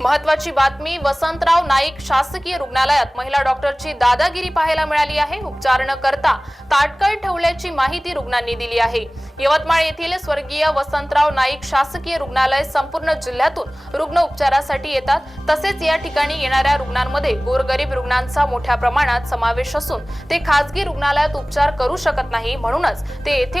महत्वाची बातमी वसंतराव नाईक शासकीय रुग्णालयात. महिला डॉक्टरची दादागिरी पाहायला मिळाली आहे. उपचार न करता ताटकळ ठेवल्याची माहिती रुग्णांनी दिली आहे. यवतमाळ येथील स्वर्गीय वसंतराव नाईक शासकीय रुग्णालय संपूर्ण जिल्ह्यातून रुग्ण उपचारासाठी येतात. तसेच या ठिकाणी येणाऱ्या रुग्णांमध्ये गोरगरीब रुग्णांचा मोठ्या प्रमाणात समावेश असून ते खासगी रुग्णालयात उपचार करू शकत नाही म्हणूनच ते येथे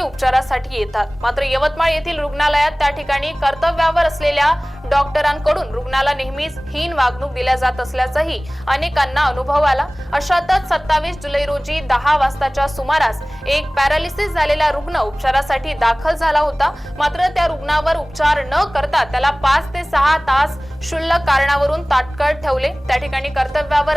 उपचारासाठी येतात. मात्र यवतमाळ येथील रुग्णालयात त्या ठिकाणी कर्तव्यावर असलेल्या डॉक्टरांकडून रुग्णाला नेहमीच हीन वागणूक दिल्या जात असल्याचाही अनेकांना अनुभव आला. अशातच सत्तावीस जुलै रोजी दहा वाजताच्या सुमारास एक पॅरालिसिस झालेला रुग्ण उपचारासाठी दाखल झाला होता. मात्र त्या रुग्णावर उपचार न करता त्याला पाच ते सहा तास क्षुल्लक कारणावरून तात्काळ ठेवले. त्या ठिकाणी कर्तव्यावर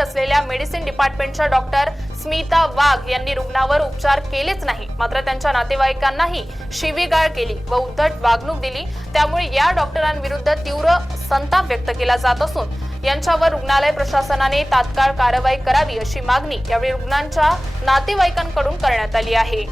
असलेल्या मेडिसिन डिपार्टमेंटच्या डॉक्टर स्मिता वाघ यांनी रुग्णावर उपचार केलेच नाही. मात्र त्यांच्या नातेवाईकांनाही शिवीगाळ केली व उद्धट वागणूक दिली. त्यामुळे या डॉक्टरांविरुद्ध तीव्र संताप व्यक्त केला जात असून यांच्यावर रुग्णालय प्रशासनाने तात्काळ कारवाई करावी अशी मागणी यावेळी रुग्णांच्या नातेवाईकांकडून करण्यात आली आहे.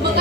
मग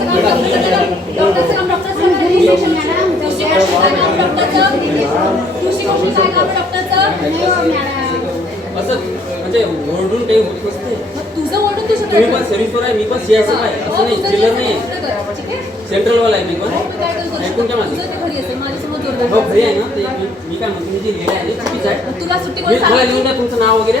असं म्हणजे ओरडून काही होत नसते. मग तुझं ओढून तुझं तुम्ही पण सर्व्हिसवर आहे मी पण सीएसएफ आहे. असं नाही चिल्लर नाही आहे ठीक आहे? सेंट्रलवाला आहे मी पण. मी काय करू ऐकून घ्या तुझं माझं ते घरी असेल माझ्यासमोर हो जोरदार घरी आहे ना ते मी मी काय म्हणतो मी जे लिहिलं आहे चुकीचं आहे. तुला सुट्टी मी कोण मला लिहून द्या तुमचं नाव वगैरे?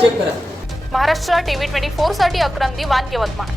चेक करा. महाराष्ट्र टीव्ही ट्वेंटी फोरसाठी अक्रम दिवान यवतमाळ